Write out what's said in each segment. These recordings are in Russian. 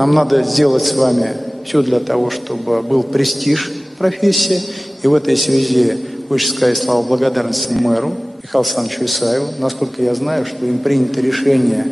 Нам надо сделать с вами все для того, чтобы был престиж профессии. И в этой связи хочется сказать слова благодарности мэру Михаилу Александровичу Исаеву. Насколько я знаю, что им принято решение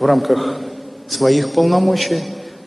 в рамках своих полномочий,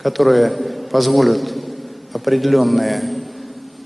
которые позволят определенные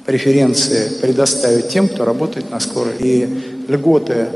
преференции предоставить тем, кто работает на скорой. И льготы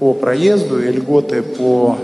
по проезду и льготы по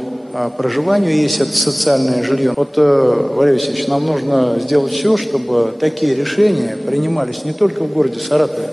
проживанию есть это социальное жилье. Вот, э, Валерий Васильевич, нам нужно сделать все, чтобы такие решения принимались не только в городе Саратове.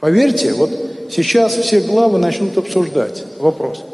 Поверьте, вот сейчас все главы начнут обсуждать вопрос.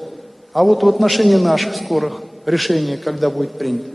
А вот в отношении наших скорых решений, когда будет принято,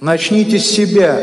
начните с себя.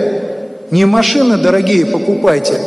Не машины дорогие покупайте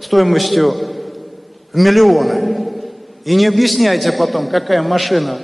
стоимостью в миллионы. И не объясняйте потом, какая машина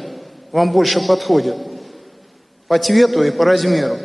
вам больше подходит по цвету и по размеру.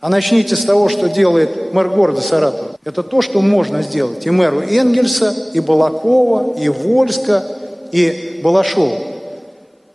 А начните с того, что делает мэр города Саратова. Это то, что можно сделать и мэру Энгельса, и Балакова, и Вольска, и Балашова.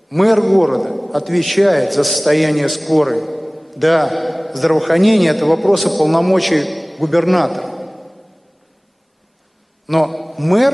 Мэр города отвечает за состояние скорой. Да, здравоохранение – это вопросы полномочий губернатора. Но мэр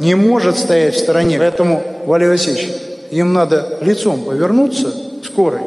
не может стоять в стороне. Поэтому, Валерий Васильевич, им надо лицом повернуться к скорой.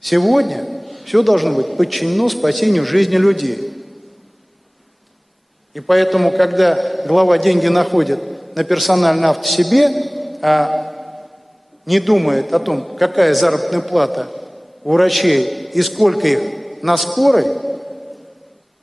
Сегодня все должно быть подчинено спасению жизни людей. И поэтому, когда глава деньги находит на персональный авто себе, а не думает о том, какая заработная плата у врачей и сколько их на скорой,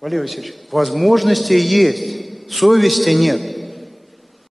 Валерий Васильевич, возможности есть, совести нет.